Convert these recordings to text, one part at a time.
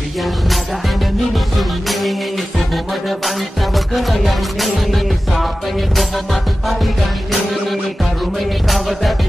දෙවියන් අදහන මිනිසුන්නේ කොහොමද වංචාව කරයන්නේ සාපය කොහොමද පරිගන්නේ කරුමය කවදත්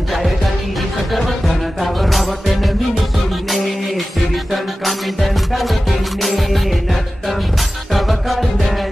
ජයගනී ඉසකව ජනතාව රවටන මිනිසුන්නේ සිරිසන් කමිදැන් ගලකින්නේ නැත්තම් තව කල් නෑනේ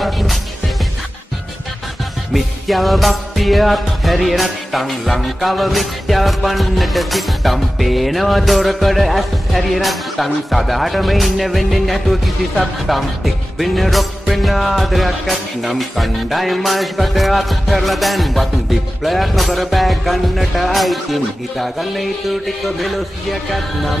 මිත්‍යාව භක්තිය අත්හැරිය නැත්තං ලංකාව මිත්‍යාව වන්නට සිත්තම්. පේනව දොරකඩ ඇස් හැරිය නැත්තං. සදහටම ඉන්න වෙන්නේ නැතුව කිසි සත්තම්. එක් වෙන්න රොක් වෙන්න ආදරයක් ඇත්නම් කණ්ඩායම් මාස්ගත අත්හැරලා දැන් වත් ඩිප්ලයක් නොකර බෑ ගන්නට අයිතින්. හිතාගන්න ඉතුරු ටික මෙලොසියක් ඇත්නම්